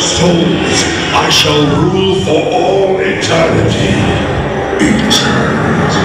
souls, I shall rule for all eternity. Eternity.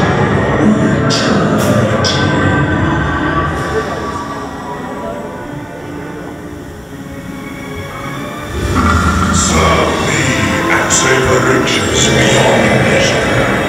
Eternity. Serve me and save the riches beyond measure.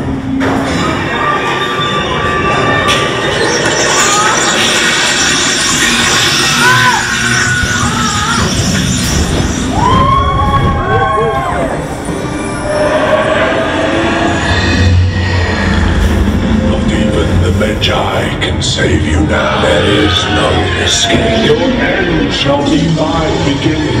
Save you now. There is no escape. Your end shall be my beginning.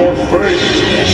Your fate.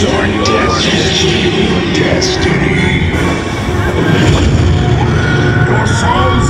Your destiny. Destiny. Your sons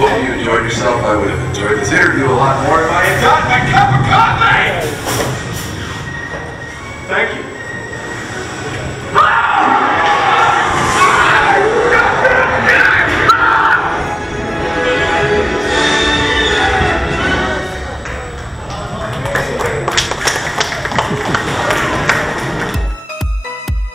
Hope you enjoyed yourself. I would have enjoyed this interview a lot more if I had gotten my cup of coffee.